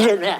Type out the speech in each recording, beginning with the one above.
เย็นเนี่ย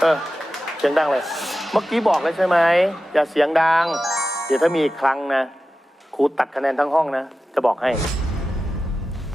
เออเสียงดังเลย เมื่อกี้บอกแล้วใช่ไหมอย่าเสียงดัง เดี๋ยวถ้ามีอีกครั้งนะครูตัดคะแนนทั้งห้องนะ จะบอกให้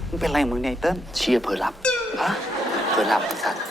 มึงเป็นไรมึงเนี่ยไอ้เติ้ลเชียร์เผลอหลับฮะเผลอหลับไอ้สัตว์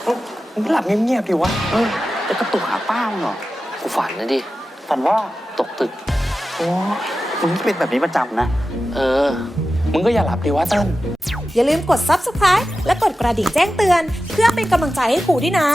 มึงหลับเงียบๆดิวะ เออจะกระตุกหาป้ามึงเหรอกูฝันนะดิ ฝันว่า ตกตึก โอ้ยมึงเป็นแบบนี้ประจำนะ เออ มึงก็อย่าหลับดิวะเติ้ล อย่าลืมกด subscribe และกดกระดิ่งแจ้งเตือน เพื่อเป็นกำลังใจให้ครูด้วยนะ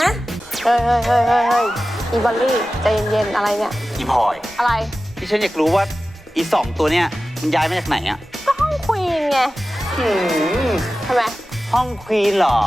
เฮ้ยเฮ้ยเฮ้ยเฮ้ยเฮ้ยอีบอลลี่ใจเย็นๆอะไรเนี่ย อีพลอยอะไร ที่ฉันอยากรู้ว่าอีสองตัวเนี่ยมันย้ายมาจากไหนอะก็ห้องควีนไงทำไมห้องควีนเหรอ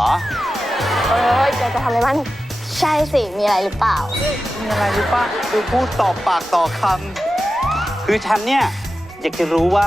เอ้ยแกจะทำอะไรมัน ใช่สิ มีอะไรหรือเปล่า มีอะไรหรือปะดูพูดต่อปากต่อคำคือฉันเนี่ย อยากจะรู้ว่า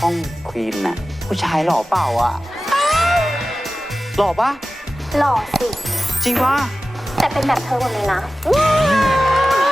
ห้องควีนน่ะ ผู้ชายหล่อเปล่าอะหล่อปะหล่อสิ จริงปะแต่เป็นแบบเธอหมดเลยนะ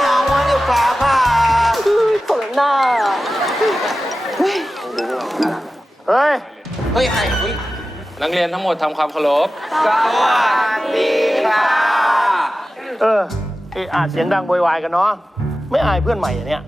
เอาวะเดี๋ยวฟ้าผ่าสมหน้าเฮ้ย เฮ้ยไอ้เฮ้ยนักเรียนทั้งหมดทำความเคารพสวัสดีค่ะ เออเอะอาเสียงดังโวยวายกันเนาะ ไม่อายเพื่อนใหม่อะเนี่ย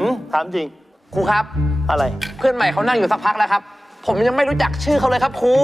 หืมถามจริง ครูครับ อะไร เพื่อนใหม่เขานั่งอยู่สักพักแล้วครับ ผมยังไม่รู้จักชื่อเขาเลยครับครู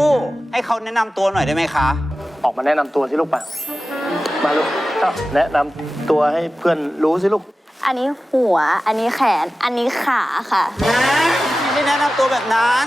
ให้เขาแนะนำตัวหน่อยได้ไหมคะ ออกมาแนะนำตัวสิลูกป่ะมาลูกเอ้าแนะนำตัวให้เพื่อนรู้สิลูก อันนี้หัว อันนี้แขน อันนี้ขาค่ะ ไม่แนะนำตัวแบบนั้น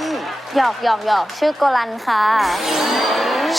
หยอกหยอกหยอกชื่อโกลันค่ะ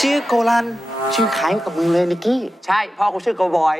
ชื่อโกลัน ชื่อคล้ายกับมึงเลยนิกกี้ใช่พ่อกูชื่อโกบอย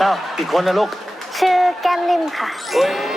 เอ้าอีกคนนะลูก ชื่อแก้มลิมค่ะ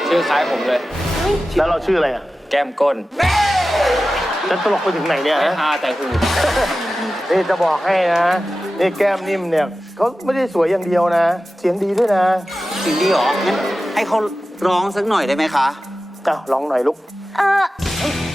ชื่อคล้ายผมเลย แล้วเราชื่ออะไรอะ แก้มก้นจะตลกไปถึงไหนเนี่ยไม่ฮะ ฮาแต่หูนี่จะบอกให้นะ นี่แก้มนิ่มเนี่ยเขาไม่ได้สวยอย่างเดียวนะ เสียงดีด้วยนะจริงดิเหรองั้นให้เขาร้องสักหน่อยได้ไหมคะเอ้าลองหน่อยลูก เออ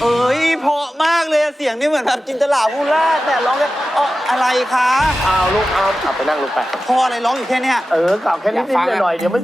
เอ้ยเพราะมากเลยเสียงนี่เหมือนแบบจินตลาภูราชแต่ร้องแบบอ๋ออะไรคะเอาลูกเอาเอาไปนั่งลูกไป พออะไรร้องอยู่แค่เนี้ยเออกลับแค่นิดนิดหน่อยๆเดี๋ยวไม่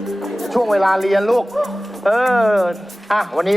ช่วงเวลาเรียนลูก เอออะวันนี้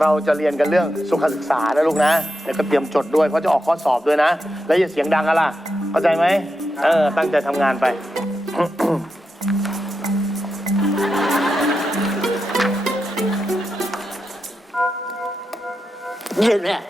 เราจะเรียนกันเรื่องสุขศึกษานะลูกนะแล้วก็เตรียมจดด้วยเขาจะออกข้อสอบด้วยนะ แล้วอย่าเสียงดังอะล่ะเข้าใจไหมเออตั้งใจทำงานไปเย็นเนี่ย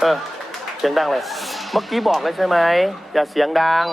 เออเสียงดังเลย เมื่อกี้บอกแล้วใช่ไหมอย่าเสียงดัง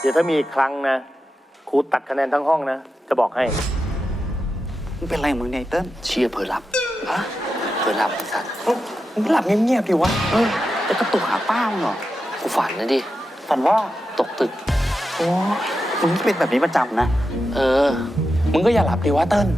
เดี๋ยวถ้ามีอีกครั้งนะครูตัดคะแนนทั้งห้องนะ จะบอกให้มึงเป็นไรมึงเนี่ยไอ้เติ้ลเชียร์เผลอหลับฮะเผลอหลับไอ้สัตว์มึงหลับเงียบๆดิวะ เออจะกระตุกหาป้ามึงเหรอกูฝันนะดิ ฝันว่า ตกตึก โอ้ยมึงเป็นแบบนี้ประจำนะ เออ มึงก็อย่าหลับดิวะเติ้ล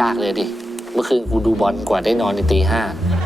ยากเลยดิ เมื่อคืนกูดูบอลกว่าได้นอนในตีห้า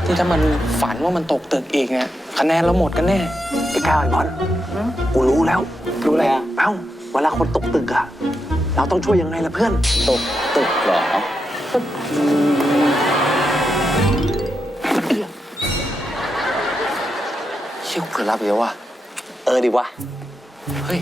ที่ถ้ามันฝันว่ามันตกตึกอีกเนี่ยคะแนนเราหมดกันแน่ ไอ้ก้าวไอ้บอลกูรู้แล้วรู้อะไรอะ เอ้า เวลาคนตกตึกอะ เราต้องช่วยยังไงล่ะเพื่อน ตกตึกเหรอเชี่ยกูเผลอหลับอีกแล้ววะเออดีวะ เฮ้ย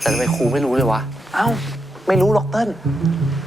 แต่ทำไมครูไม่รู้เลยวะ เอ้า ไม่รู้หรอกเติ้ล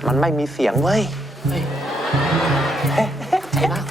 มันไม่มีเสียงเว้ย เฮ้ยใช่ปะ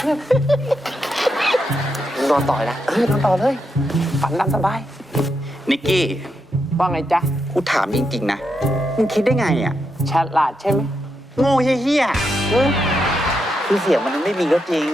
มึงนอนต่อยนะ เออนอนต่อเลย ฝันตามสบาย นิกกี้ ว่าไงจ๊ะ กูถามจริง ๆ นะ มึงคิดได้ไงอะฉลาดใช่ไหมโง่เฮี้ยๆคือเสียงมันไม่มีก็จริง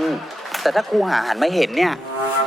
แต่ถ้าครูหาหันมาเห็นเนี่ย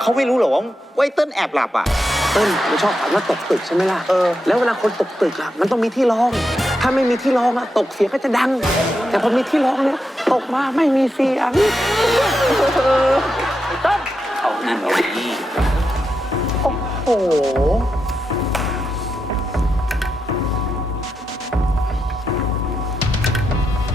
เขาไม่รู้หรอว่าว่าไอ้เติ้ลแอบหลับอะ เติ้ลมันชอบฝันว่าตกตึกใช่ไหมล่ะเออ แล้วเวลาคนตกตึกอะมันต้องมีที่รอง ถ้าไม่มีที่รองอะตกเสียงก็จะดัง แต่พอมีที่รองเนี่ยตกมาไม่มีเสียงเอานั่นเอานี่โอ้โห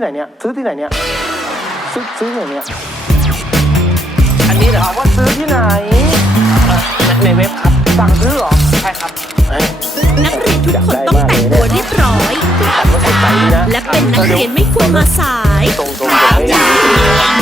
ที่ไหนเนี่ย ซื้อที่ไหนเนี่ย ซื้อซื้อที่ไหนเนี่ย อันนี้เหรอถามว่าซื้อที่ไหน ในเว็บครับสั่งซื้อเหรอ ใช่ครับเอ้ย นักเรียนทุกคนต้องแต่งตัวเรียบร้อยขับรถไปนะและเป็นนักเรียนไม่ควรมาสายตรงตรงตรง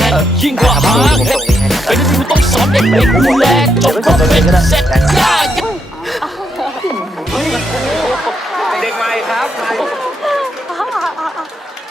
ให้ยิ่งกว่าหาเห็ดเป็นครูต้องสอนเด็กๆดูแลจนครบเป็นเสร็จย่าเด็ก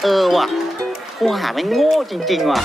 ออว่ะครูหาไม่โง่จริง ๆ ว่ะ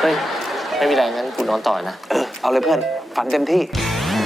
เฮ้ย ไม่มีไรงั้นกูนอนต่อนะ เออเอาเลยเพื่อน ฝันเต็มที่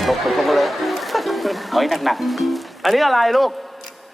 ลงไปลงมาเลย เฮ้ยหนักอันนี้อะไรลูก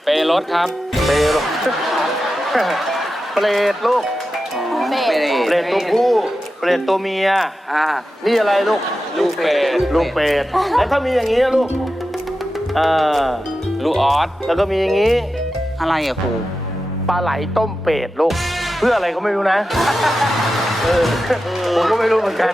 เปรถครับ เปรตลูกเปรตลูก เบๆสไม่ได้เปรตตัวผู้ เปรตตัวเมีย อ่า นี่อะไรลูก ลูกเปรตลูกเปรตแล้วถ้ามีอย่างนี้อะลูกอ่าลูกออส แล้วก็มีอย่างนี้อะไรอะครู ปลาไหลต้มเป็ดลูก เพื่ออะไรก็ไม่รู้นะ เออ ผมก็ไม่รู้เหมือนกัน